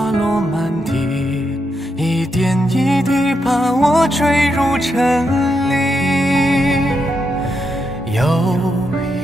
花落满地，一点一滴把我坠入尘里。悠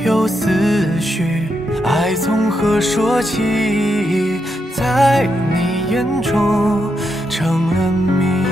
悠思绪，爱从何说起？在你眼中成了谜。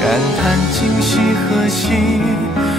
感叹今夕何夕，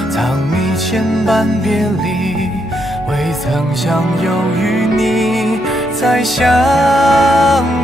藏匿千般别离，未曾想又与你再相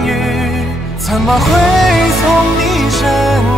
遇。怎么会从你身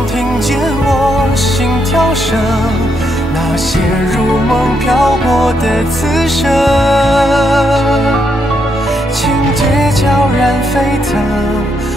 听见我心跳声？那些如梦飘过的此生，情节悄然沸腾，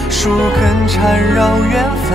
树根缠绕缘分。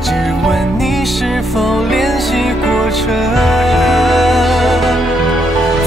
只问你是否练习过程？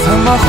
怎么会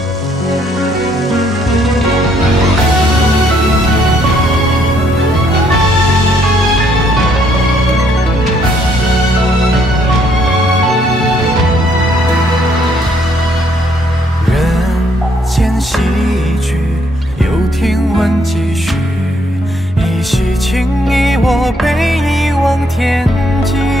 被遗忘天际。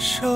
So